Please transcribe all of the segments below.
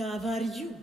Cavario.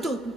Подобно.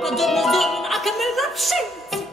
Подобно сделано окаменелой пшенице.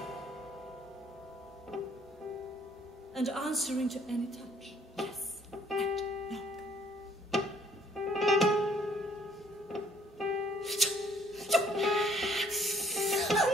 And answering to any touch. Yes and no.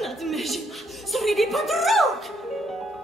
Надмежена среди подруг.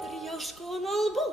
Деревяшка на лбу.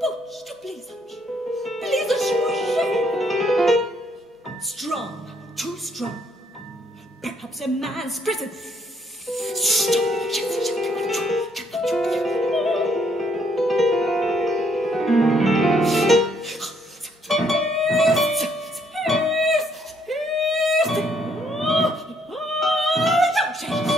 Пусть близок, близок мужчина. Strong, too strong. Perhaps a man's prison.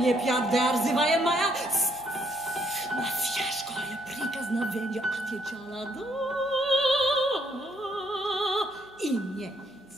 mnie piadar, zywaj moja na fiaszko je prikaz na venja, a dječala do i Njemac.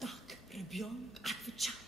Tak ребенок отвечает.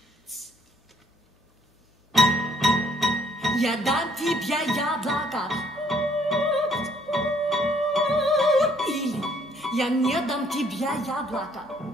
Я дам тебе яблоко, или я не дам тебе яблоко.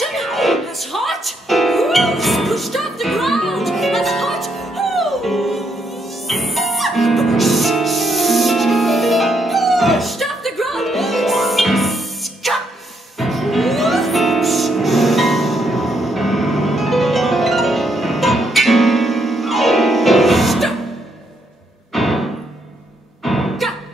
Russian? That's hot! Who's pushed off the ground? That's hot!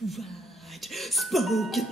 right spoken.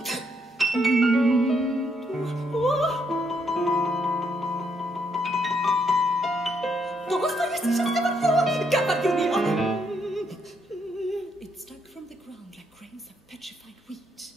Dostoevsky mm. just never thought, Gabba It stuck from the ground like grains of petrified wheat.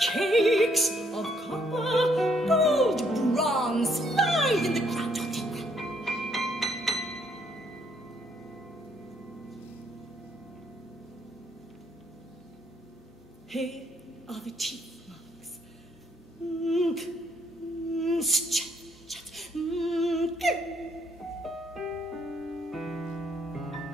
cakes of copper, gold, bronze, lie in the ground.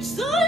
So.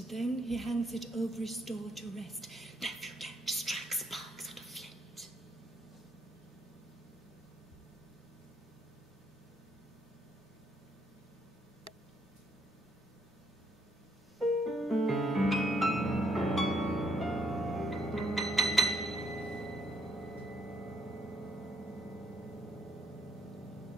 then he hands it over his door to rest.